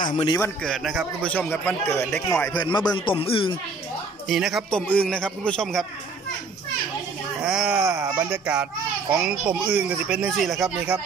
อ่ามื้อนี้วันเกิดนะครับคุณผู้ชมครับวันเกิดเด็กหน่อยเพิ่นมาเบิ่งต้มอึ่งนี่นะครับต้มอึ่งนะครับคุณผู้ชมครับอ่าบรรยากาศของต้มอึ่งก็สิเป็นจังซี่แหละครับนี่ครับ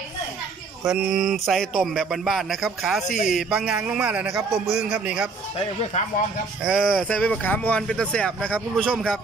เพิ่นใส่ต้มแบบบ้านๆนะครับ ขาสี่บางงางลงมาแล้วนะครับต้มอึ่งครับนี่ครับใส่เพื่อขามวอมครับเออใส่ใบมะขามอ่อนเป็นตะแสบนะครับคุณผู้ชมครับ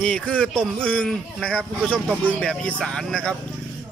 นี่คือต้มอึงนะครับคุณผู้ชมต้มอึงแบบอีสานนะครับ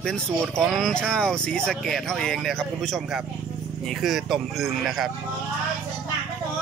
เป็นสูตรของชาวศรีสะเกดเท่าเองเนี่ยครับคุณผู้ชมครับ นี่คือต้มอึงนะครับ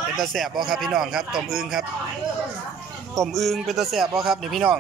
เป็นตะแสบบ่ครับพี่น้องครับต้มอึงครับต้มอึงเป็นตะแสบบ่ครับเดี๋ยวพี่น้อง